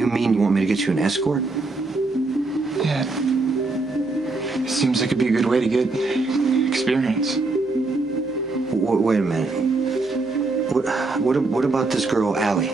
you mean you want me to get you an escort? Yeah. It seems like it'd be a good way to get experience. W- wait a minute. What, what, what about this girl, Allie?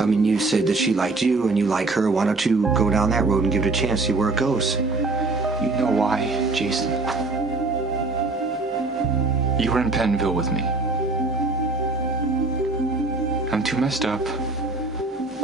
I mean, you said that she liked you and you like her. Why don't you go down that road and give it a chance, see where it goes? You know why, Jason? You were in Pentonville with me. I'm too messed up.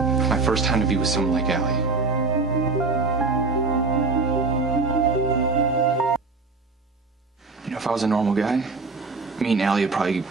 My first time to be with someone like Allie. You know, if I was a normal guy, me and Allie would probably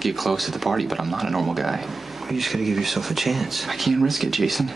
get close at the party, but I'm not a normal guy. You just gotta give yourself a chance. I can't risk it, Jason.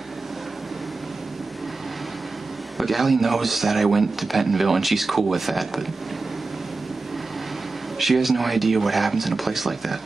Look, Allie knows that I went to Pentonville and she's cool with that, but she has no idea what happens in a place like that.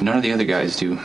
None of the other guys do.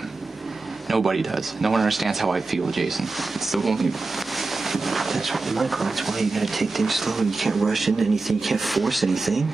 Nobody does. No one understands how I feel, Jason. It's the only. That's what, Michael, that's why you gotta take things slow. You can't rush into anything. You can't force anything.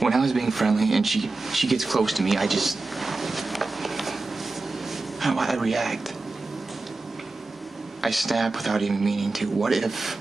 When I was being friendly and she she gets close to me, I just. How I react. I snap without even meaning to. What if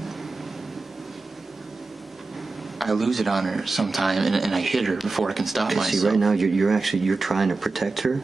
I lose it on her sometime and, and I hit her before I can stop See, myself? right now you're, you're actually you're trying to protect her,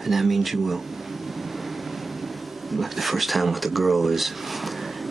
and that means you will. Like the first time with a girl is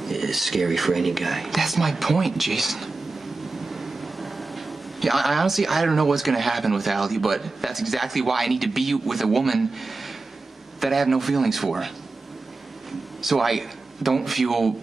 is scary for any guy. That's my point, Jason. Yeah, I, I honestly I don't know what's gonna happen with Allie, but that's exactly why I need to be with a woman that I have no feelings for. So I don't feel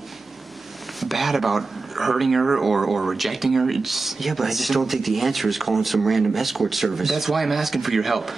bad about hurting her or, or rejecting her. It's Yeah, but I just don't think the answer is calling some random escort service. That's why I'm asking for your help.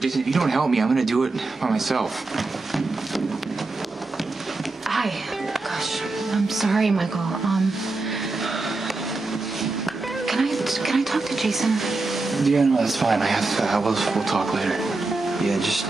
Jason, if you don't help me, I'm gonna do it by myself. Hi. Gosh, I'm sorry, Michael. Um, can I can I talk to Jason? Yeah, no, that's fine. I have. Uh, we'll we'll talk later. yeah, just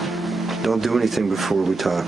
don't do anything before we talk.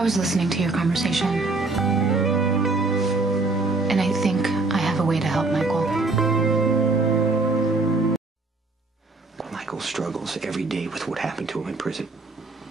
I was listening to your conversation, and I think I have a way to help Michael. Michael struggles every day with what happened to him in prison.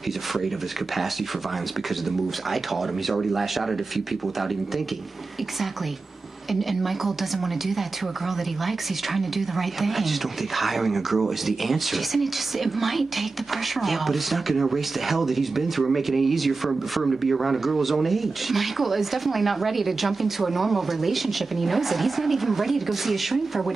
He's afraid of his capacity for violence because of the moves I taught him. He's already lashed out at a few people without even thinking. Exactly. And and Michael doesn't want to do that to a girl that he likes. He's trying to do the right thing. I just don't think hiring a girl is the answer. Jason, it just it might take the pressure Yeah, off. Yeah, but it's not going to erase the hell that he's been through and make it any easier for him, for him to be around a girl his own age. Michael is definitely not ready to jump into a normal relationship, and he knows it. He's not even ready to go see a shrink for what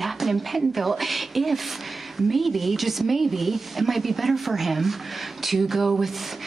happened in Pentonville. If maybe, just maybe, it might be better for him to go with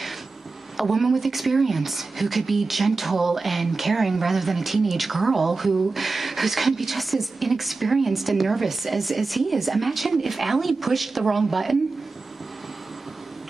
a woman with experience who could be gentle and caring rather than a teenage girl who who's going to be just as inexperienced and nervous as, as he is. Imagine if Allie pushed the wrong button.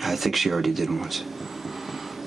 I think she already did once.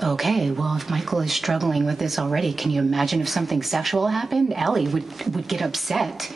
Okay, well, if Michael is struggling with this already, can you imagine if something sexual happened? Allie would would get upset,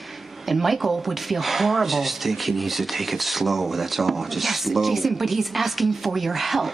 and Michael would feel horrible. I just think he needs to take it slow. That's all. Just Yes, slow. Jason, but he's asking for your help,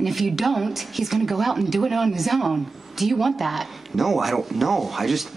and if you don't, he's going to go out and do it on his own. Do you want that? No, I don't know. I just,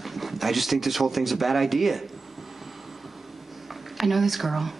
I just think this whole thing's a bad idea. I know this girl.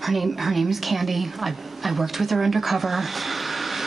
Her name her name is Candy. I I worked with her undercover.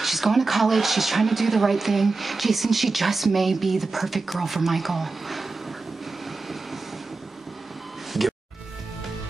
She's going to college. She's trying to do the right thing. Jason, she just may be the perfect girl for Michael.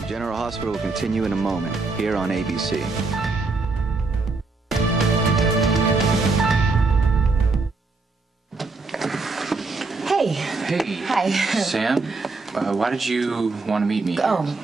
General Hospital will continue in a moment here on ABC. Hi. Sam, uh, why did you want to meet me? Oh,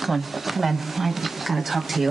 come on, come in. I gotta talk to you.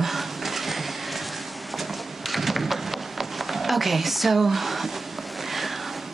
Okay, so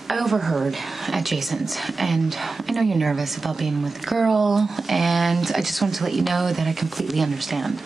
I overheard at Jason's, and I know you're nervous about being with a girl, and I just wanted to let you know that I completely understand.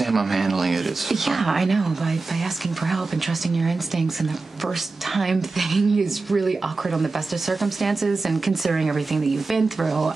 Sam, I'm handling it. It's Yeah, I know. By by asking for help and trusting your instincts, and the first time thing is really awkward on the best of circumstances, and considering everything that you've been through.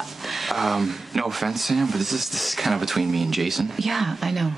Um, no offense, Sam, but this is this is kind of between me and Jason. Yeah, I know.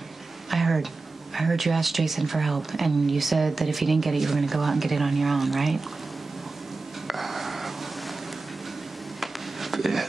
I heard. I heard you ask Jason for help, and you said that if he didn't get it, you were going to go out and get it on your own, right? Yeah.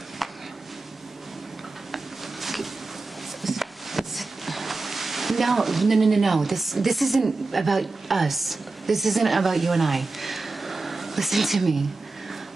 No, no, no, no, no. This this isn't about us. This isn't about you and I. Listen to me,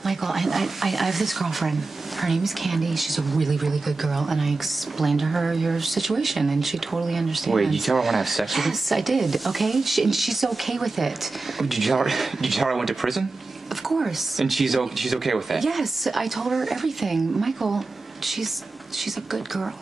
Michael. I I, I have this girlfriend. Her name is Candy. She's a really, really good girl, and I explained to her your situation, and she totally understands. Wait, you tell her I want to have sex with Yes, I did. Okay, she, and she's okay with it. Did you tell her? Did you tell her I went to prison? Of course. And she's o- she's okay with that. Yes, I told her everything. Michael, she's she's a good girl.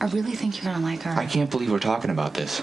I really think you're gonna like her. I can't believe we're talking about this.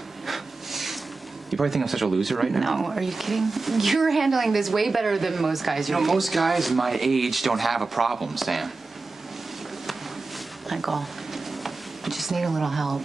You probably think I'm such a loser right now. No, are you kidding? You're handling this way better than most guys. You know, most guys my age don't have a problem, Sam. Michael, I just need a little help.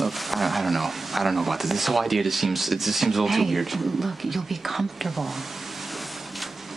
Look, I, I don't know. I don't know about this. This whole idea just seems it just seems a little hey, too weird. look, you'll be comfortable.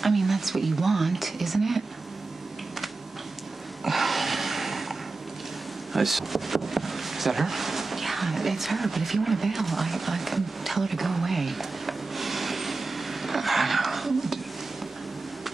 I mean, that's what you want, isn't it? Is, is that her? Yeah, it's her. But if you want to bail, I, I can tell her to go away.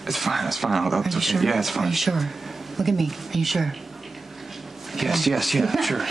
It's fine. It's fine. I'll, Are you sure? Yeah, it's Are fine. you sure? Look at me. Are you sure? Yes, yes, yeah, sure.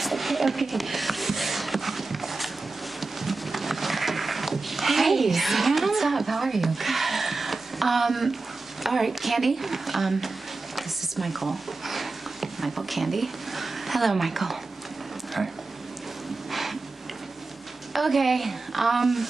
Okay. Hey, Sam. What's up? How are you? Um, all right, Candy. Um, this is Michael. Michael Candy. Hello, Michael. Hi. Okay. Um,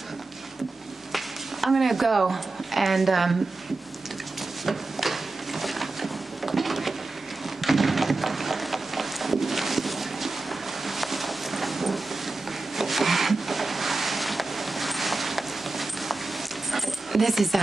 I'm gonna go and um. This is uh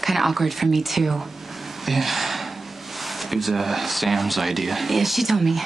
kind of awkward for me too. Yeah. It was uh, Sam's idea. Yeah, she told me.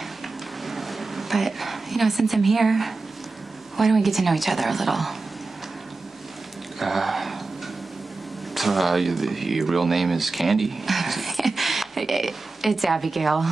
But you know, since I'm here, why don't we get to know each other a little? So, uh, your, your real name is Candy? It's Abigail.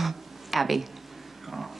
Abby.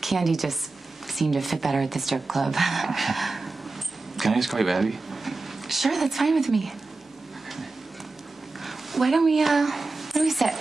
Candy just seemed to fit better at the strip club. Can I just call you Abby? sure, that's fine with me. Why don't we, uh, why don't we sit?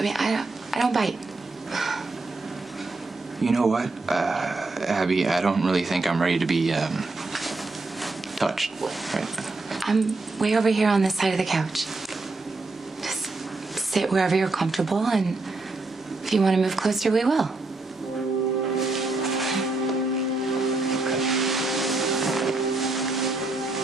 I mean, I don't, I don't bite. You know what, uh, Abby? I don't really think I'm ready to be um, touched. Right? I'm way over here on this side of the couch. Just sit wherever you're comfortable, and if you want to move closer, we will.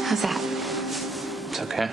How's that? It's okay.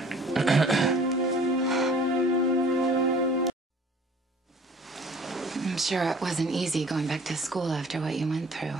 Sure it wasn't easy going back to school after what you went through.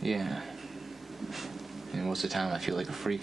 Yeah. And most of the time, I feel like a freak.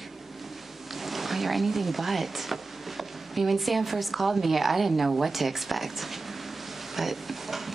Oh, you're anything but. I mean, when Sam first called me, I didn't know what to expect. But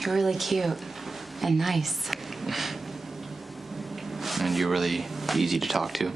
you're really cute and nice. And you're really easy to talk to.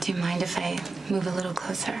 Do you mind if I move a little closer?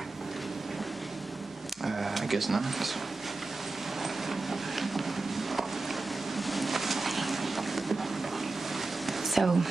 Uh, I guess not. So,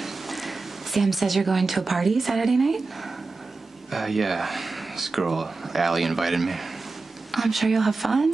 Sam says you're going to a party Saturday night? Uh, yeah. This girl, Allie, invited me. I'm sure you'll have fun.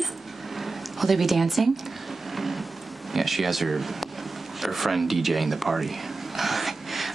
Will there be dancing? Yeah, she has her her friend DJing the party.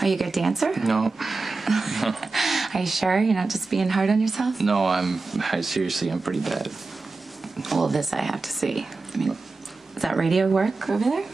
Are you a good dancer? No, Are you sure you're not just being hard on yourself? no, I'm I, seriously, I'm pretty bad. Well, this I have to see. I mean, does that radio work over there?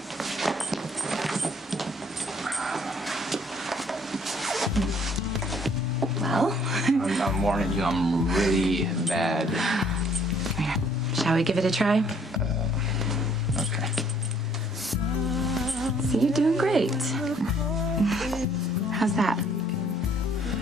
I'm, I'm warning you, I'm really bad. shall we give it a try? Uh, okay. See, you're doing great. How's that?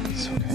It's okay.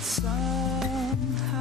Somehow,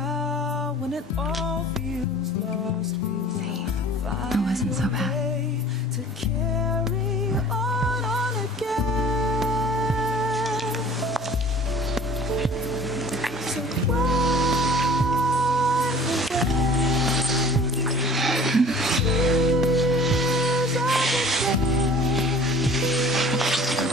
when it all feels lost, we See, it wasn't so bad.